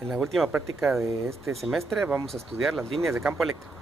En la última práctica de este semestre vamos a estudiar las líneas de campo eléctrico.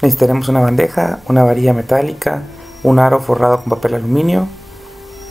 Necesitaremos una bandeja, una varilla metálica, un aro forrado con papel aluminio,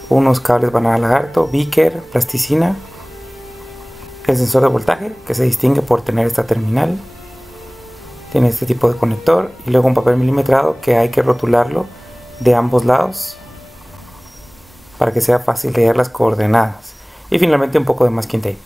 unos cables banana lagarto, beaker, plasticina, el sensor de voltaje que se distingue por tener esta terminal, tiene este tipo de conector y luego un papel milimetrado que hay que rotularlo de ambos lados para que sea fácil leer las coordenadas. Y finalmente un poco de masking tape.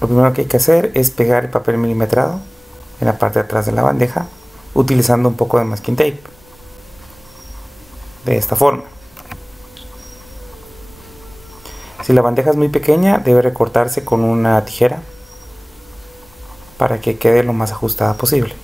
Lo primero que hay que hacer es pegar el papel milimetrado en la parte de atrás de la bandeja utilizando un poco de masking tape. De esta forma. Si la bandeja es muy pequeña debe recortarse con una tijera para que quede lo más ajustada posible.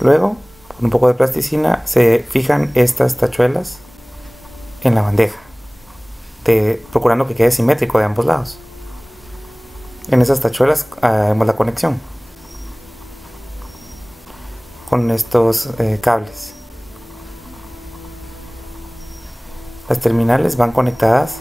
Luego con un poco de plasticina se fijan estas tachuelas en la bandeja procurando que quede simétrico de ambos lados. En esas tachuelas haremos la conexión con estos eh, cables. Las terminales van conectadas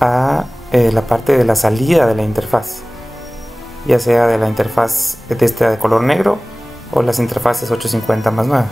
a eh, la parte de la salida de la interfaz, ya sea de la interfaz de esta de color negro o las interfaces 850 más nuevas.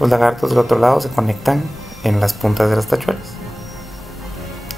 Los lagartos del otro lado se conectan en las puntas de las tachuelas.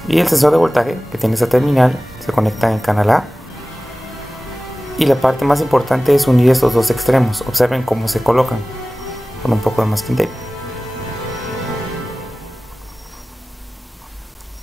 Y el sensor de voltaje que tiene esa terminal se conecta en canal A y la parte más importante es unir estos dos extremos. Observen cómo se colocan con un poco de masking tape.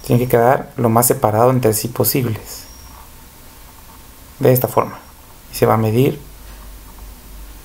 Tienen que quedar lo más separado entre sí posibles. De esta forma. Y se va a medir.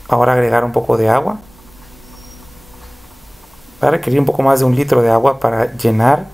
Ahora agregar un poco de agua. Va a requerir un poco más de un litro de agua para llenar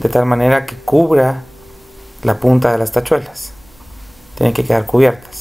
de tal manera que cubra la punta de las tachuelas. Tienen que quedar cubiertas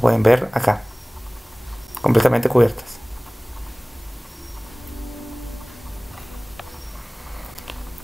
pueden ver acá completamente cubiertas.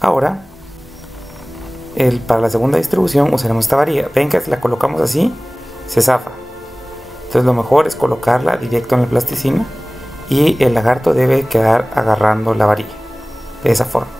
Ahora para la segunda distribución usaremos esta varilla. Ven que la colocamos así se zafa. Entonces lo mejor es colocarla directo en la plasticina y el lagarto debe quedar agarrando la varilla de esa forma.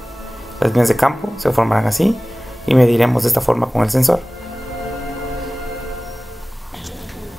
Las líneas de campo se formarán así y mediremos de esta forma con el sensor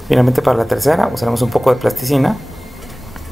Finalmente para la tercera usaremos un poco de plasticina,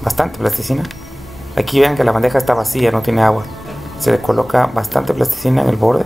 bastante plasticina. Aquí vean que la bandeja está vacía, no tiene agua. Se le coloca bastante plasticina en el borde,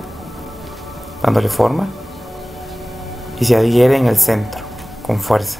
dándole forma. Y se adhiere en el centro, con fuerza.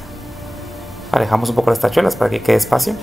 Alejamos un poco las tachuelas para que quede espacio.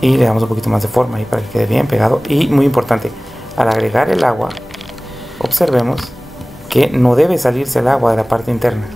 Y le damos un poquito más de forma ahí para que quede bien pegado. Y muy importante, al agregar el agua, observemos que no debe salirse el agua de la parte interna.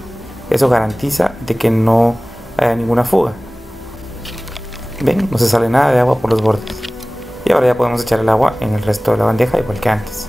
Eso garantiza de que no haya ninguna fuga. Ven, no se sale nada de agua por los bordes. Y ahora ya podemos echar el agua en el resto de la bandeja igual que antes.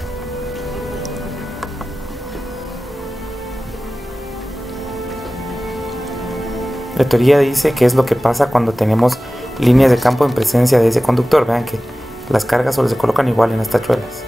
La teoría dice que es lo que pasa cuando tenemos líneas de campo en presencia de ese conductor. Vean que las cargas solo se colocan igual en las tachuelas.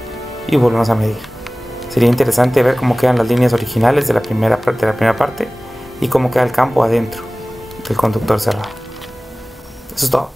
Y volvemos a medir. Sería interesante ver cómo quedan las líneas originales de la primera parte, de la primera parte y cómo queda el campo adentro del conductor cerrado. Eso es todo.